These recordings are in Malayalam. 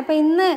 അപ്പോൾ ഇന്ന്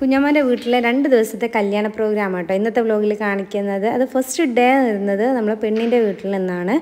കുഞ്ഞമ്മന്റെ വീട്ടിലെ രണ്ട് ദിവസത്തെ കല്യാണ പ്രോഗ്രാം കേട്ടോ ഇന്നത്തെ വ്ലോഗിൽ കാണിക്കുന്നത് അത് ഫസ്റ്റ് ഡേ വരുന്നത് നമ്മളെ പെണ്ണിന്റെ വീട്ടിൽ നിന്നാണ്.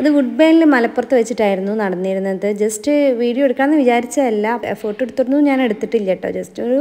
അത് വുഡ്ബൈനിൽ മലപ്പുറത്ത് വെച്ചിട്ടായിരുന്നു നടന്നിരുന്നത്. ജസ്റ്റ് വീഡിയോ എടുക്കാമെന്ന് വിചാരിച്ചതല്ല. ഫോട്ടോ എടുത്തിരുന്നു ഞാൻ എടുത്തിട്ടില്ല കേട്ടോ ജസ്റ്റ് ഒരു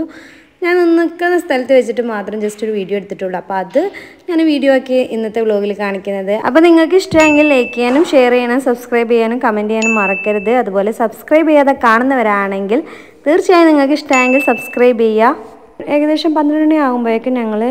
ഞാൻ നിൽക്കുന്ന സ്ഥലത്ത് വെച്ചിട്ട് മാത്രം ജസ്റ്റ് ഒരു വീഡിയോ എടുത്തിട്ടുള്ളൂ. അപ്പോൾ അത് ഞാൻ വീഡിയോ ആക്കി ഇന്നത്തെ വ്ലോഗിൽ കാണിക്കുന്നത്. അപ്പോൾ നിങ്ങൾക്ക് ഇഷ്ടമെങ്കിൽ ലൈക്ക് ചെയ്യാനും ഷെയർ ചെയ്യാനും സബ്സ്ക്രൈബ് ചെയ്യാനും കമന്റ് ചെയ്യാനും മറക്കരുത്. അതുപോലെ സബ്സ്ക്രൈബ് ചെയ്യാതെ കാണുന്നവരാണെങ്കിൽ തീർച്ചയായും നിങ്ങൾക്ക് ഇഷ്ടമായെങ്കിൽ സബ്സ്ക്രൈബ് ചെയ്യുക. ഏകദേശം പന്ത്രണ്ട് മണി ആകുമ്പോഴേക്കും ഞങ്ങൾ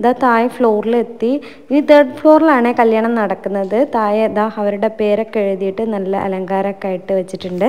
ഇതാ താഴെ ഫ്ലോറിലെത്തി ഇനി തേർഡ് ഫ്ലോറിലാണ് കല്യാണം നടക്കുന്നത്. താഴെ ഇതാ അവരുടെ പേരൊക്കെ എഴുതിയിട്ട് നല്ല അലങ്കാരമൊക്കെ ആയിട്ട് വെച്ചിട്ടുണ്ട്.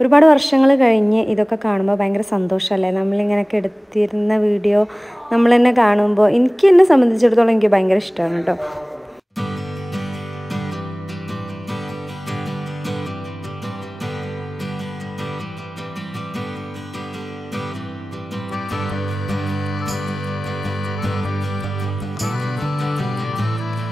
ഒരുപാട് വർഷങ്ങൾ കഴിഞ്ഞ് ഇതൊക്കെ കാണുമ്പോൾ ഭയങ്കര സന്തോഷമല്ലേ? നമ്മളിങ്ങനെയൊക്കെ എടുത്തിരുന്ന വീഡിയോ നമ്മൾ തന്നെ കാണുമ്പോൾ എനിക്ക് എന്നെ സംബന്ധിച്ചിടത്തോളം എനിക്ക് ഭയങ്കര ഇഷ്ടമാണ് കേട്ടോ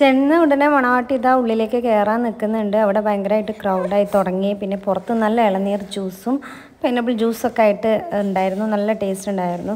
ചെന്ന് ഉടനെ മണവാട്ടി ഇതാ ഉള്ളിലേക്ക് കയറാൻ നിൽക്കുന്നുണ്ട്. അവിടെ ഭയങ്കരമായിട്ട് ക്രൗഡായി തുടങ്ങി. പിന്നെ പുറത്ത് നല്ല ഇളനീർ ജ്യൂസും പൈനാപ്പിൾ ജ്യൂസൊക്കെ ആയിട്ട് ഉണ്ടായിരുന്നു. നല്ല ടേസ്റ്റ് ഉണ്ടായിരുന്നു.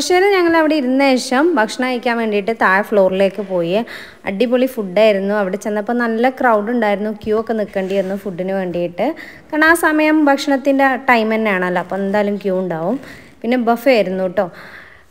കുറച്ച് നേരം ഞങ്ങൾ അവിടെ ഇരുന്ന ശേഷം ഭക്ഷണം കഴിക്കാൻ വേണ്ടിയിട്ട് താഴെ ഫ്ലോറിലേക്ക് പോയി. അടിപൊളി ഫുഡായിരുന്നു അവിടെ ചെന്നപ്പോൾ നല്ല ക്രൗഡ് ഉണ്ടായിരുന്നു. ക്യൂ ഒക്കെ നിൽക്കേണ്ടി വന്നു ഫുഡിന് വേണ്ടിയിട്ട്. കാരണം ആ സമയം ഭക്ഷണത്തിന്റെ ടൈം തന്നെയാണല്ലോ. അപ്പോൾ എന്തായാലും ക്യൂ ഉണ്ടാവും. പിന്നെ ബഫേ ആയിരുന്നു കേട്ടോ.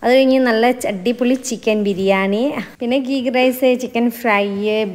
അത് കഴിഞ്ഞ് നല്ല അടിപൊളി ചിക്കൻ ബിരിയാണി. പിന്നെ ghee rice chicken fry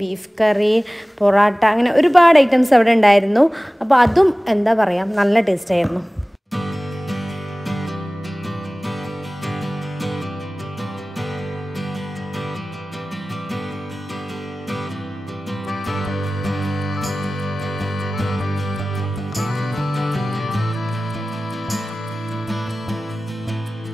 beef curry parotta അങ്ങനെ ഒരുപാട് ഐറ്റംസ് അവിടെ ഉണ്ടായിരുന്നു. അപ്പോൾ അതും എന്താ പറയുക നല്ല ടേസ്റ്റ്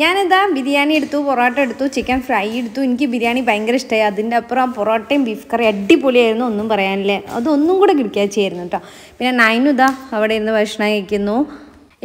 ഞാനിതാ ബിരിയാണി എടുത്തു പൊറോട്ട എടുത്തു ചിക്കൻ ഫ്രൈ എടുത്തു. എനിക്ക് ബിരിയാണി ഭയങ്കര ഇഷ്ടമായി അതിന്റെ അപ്പുറം പൊറോട്ടയും ബീഫ് കറി അടിപൊളിയായിരുന്നു ഒന്നും പറയാനില്ലേ. അതൊന്നും കൂടെ കിടക്കാച്ചായിരുന്നു കേട്ടോ പിന്നെ നൈനു ഇതാ അവിടെ ഇരുന്ന് ഭക്ഷണം കഴിക്കുന്നു.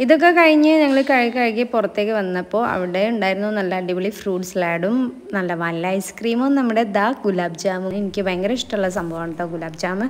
ഇതൊക്കെ കഴിഞ്ഞ് ഞങ്ങൾ കഴുകി കഴുകി പുറത്തേക്ക് വന്നപ്പോൾ അവിടെ ഉണ്ടായിരുന്നു നല്ല അടിപൊളി ഫ്രൂട്ട് സലാഡും നല്ല വല്ല ഐസ്ക്രീമും നമ്മുടെ ദാ ഗുലാബ് ജാമും. എനിക്ക് ഭയങ്കര ഇഷ്ടമുള്ള സംഭവമാണ് കേട്ടോ ഗുലാബ് ജാമ്.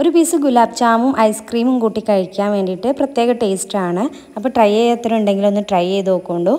ഒരു പീസ് ഗുലാബ് ജാമും ഐസ്ക്രീമും കൂട്ടി കഴിക്കാൻ വേണ്ടിയിട്ട് പ്രത്യേക ടേസ്റ്റാണ് അപ്പോൾ ട്രൈ ചെയ്യാത്തവരുണ്ടെങ്കിൽ ഒന്ന് ട്രൈ ചെയ്ത് നോക്കൊണ്ടു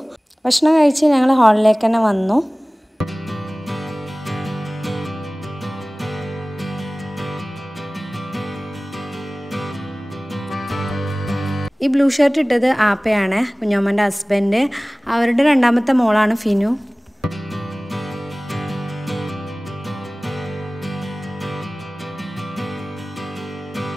ഭക്ഷണം കഴിച്ച് ഞങ്ങൾ ഹാളിലേക്ക് തന്നെ വന്നു. ഈ ബ്ലൂ ഷർട്ട് ഇട്ടത് ആപ്പയാണ് കുഞ്ഞമ്മന്റെ ഹസ്ബൻഡ്. അവരുടെ രണ്ടാമത്തെ മോളാണ് ഫിനു.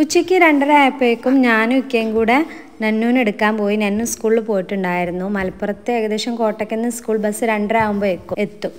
ഉച്ചയ്ക്ക് രണ്ടര ആയപ്പോഴേക്കും ഞാനും ഇക്കയും കൂടെ നന്നൂന് എടുക്കാൻ പോയി. നന്നു സ്കൂളിൽ പോയിട്ടുണ്ടായിരുന്നു. മലപ്പുറത്ത് ഏകദേശം കോട്ടയ്ക്കുന്ന് സ്കൂൾ ബസ് രണ്ടര ആകുമ്പോഴേക്കും എത്തും.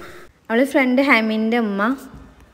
അവൾ ഫ്രണ്ട് ഹമീന്റെ ഉമ്മ.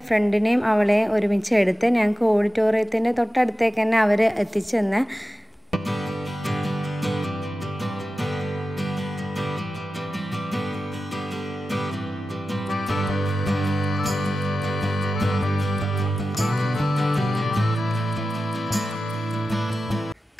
ഫ്രണ്ടിനെയും അവളെ ഒരുമിച്ച് എടുത്ത് ഞങ്ങൾക്ക് ഓഡിറ്റോറിയത്തിന്റെ തൊട്ടടുത്തേക്ക് തന്നെ അവർ എത്തിച്ചെന്ന്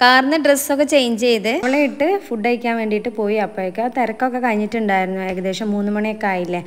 കാറിന് ഡ്രസ്സൊക്കെ ചേഞ്ച് ചെയ്ത് അവളെ ഇട്ട് ഫുഡ് കഴിക്കാൻ വേണ്ടിയിട്ട് പോയി. അപ്പോഴേക്ക് തിരക്കൊക്കെ കഴിഞ്ഞിട്ടുണ്ടായിരുന്നു. ഏകദേശം മൂന്ന് മണിയൊക്കെ ആയില്ലേ.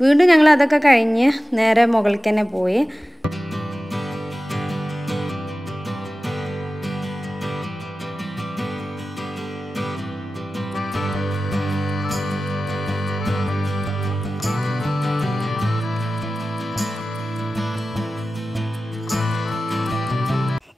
വീണ്ടും ഞങ്ങൾ അതൊക്കെ കഴിഞ്ഞ് നേരെ മുകളിൽ തന്നെ പോയി.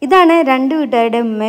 ഇതാണ് രണ്ട് വീട്ടുകാരുടെ ഉമ്മ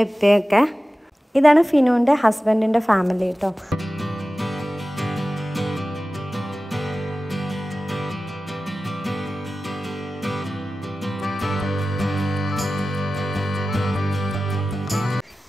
ഇതാണ് ഫിനുവിന്റെ ഹസ്ബൻഡിന്റെ ഫാമിലി കേട്ടോ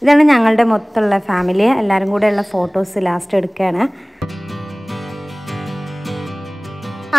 ഇതാണ് ഞങ്ങളുടെ മൊത്തമുള്ള ഫാമിലി എല്ലാവരും കൂടെ ഉള്ള ഫോട്ടോസ് ലാസ്റ്റ് എടുക്കുകയാണ്.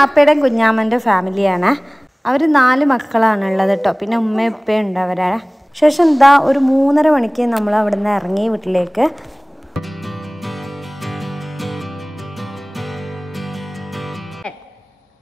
ആപ്പയുടെ കുഞ്ഞാമ്മന്റെ ഫാമിലിയാണ് അവർ നാല് മക്കളാണ് ഉള്ളത് കേട്ടോ പിന്നെ ഉമ്മയും ഉപ്പയും ഉണ്ട് അവരെ. ശേഷം എന്താ ഒരു മൂന്നര മണിക്ക് നമ്മൾ അവിടെ നിന്ന് ഇറങ്ങി വീട്ടിലേക്ക്.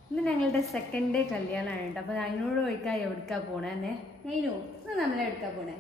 ഇന്ന് ഞങ്ങളുടെ സെക്കൻഡ് ഡേ കല്യാണമാണ് കേട്ടോ. അപ്പോൾ അതിനോട് ചോദിക്കാൻ എവിടേക്കാ പോണേ എന്നെ. നൈനു ഇന്ന് നമ്മളെ എവിടേക്കാ പോണേ?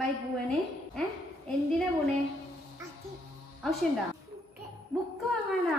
ബൈ പോവാനേ. ഏ? എന്തിനാ പോണേ? ആവശ്യമുണ്ടോ? ബുക്ക് വാങ്ങാനാ?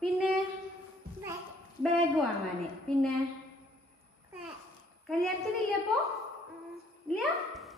പിന്നെ? ബാഗ് വാങ്ങാനേ. പിന്നെ? കല്യാണത്തിന് അപ്പോ? ഇല്ല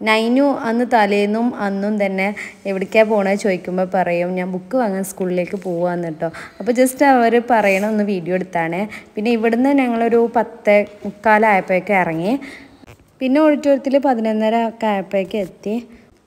നൈനു അന്ന് തലേന്നും അന്നും തന്നെ എവിടേക്കാ പോണേ ചോദിക്കുമ്പോൾ പറയും ഞാൻ ബുക്ക് വാങ്ങാൻ സ്കൂളിലേക്ക് പോവാന്ന് കേട്ടോ അപ്പോൾ ജസ്റ്റ് അവർ പറയണം ഒന്ന് വീഡിയോ എടുത്താണ്. പിന്നെ ഇവിടുന്ന് ഞങ്ങളൊരു പത്ത് മുക്കാലായപ്പോഴേക്ക് ഇറങ്ങി. പിന്നെ ഓഡിറ്റോറിയത്തിൽ പതിനൊന്നര ഒക്കെ ആയപ്പോഴേക്ക് എത്തി.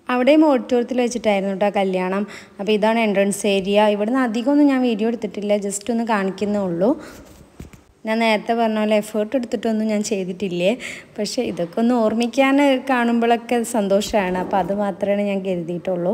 അവിടെയും ഓഡിറ്റോറിയത്തിൽ വെച്ചിട്ടായിരുന്നു കേട്ടോ കല്യാണം. അപ്പോൾ ഇതാണ് എൻട്രൻസ് ഏരിയ ഇവിടുന്ന് അധികമൊന്നും ഞാൻ വീഡിയോ എടുത്തിട്ടില്ല ജസ്റ്റ് ഒന്ന് കാണിക്കുന്നേ ഉള്ളൂ. ഞാൻ നേരത്തെ പറഞ്ഞ പോലെ എഫേർട്ട് എടുത്തിട്ടൊന്നും ഞാൻ ചെയ്തിട്ടില്ലേ? പക്ഷേ ഇതൊക്കെ ഒന്ന് ഓർമ്മിക്കാൻ കാണുമ്പോഴൊക്കെ സന്തോഷമാണ് അപ്പോൾ അത് മാത്രമേ ഞാൻ കരുതിയിട്ടുള്ളൂ.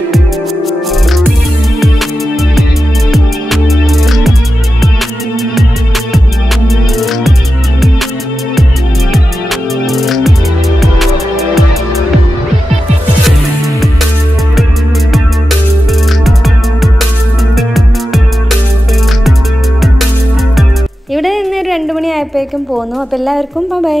അപ്പോൾ എല്ലാവർക്കും ബൈ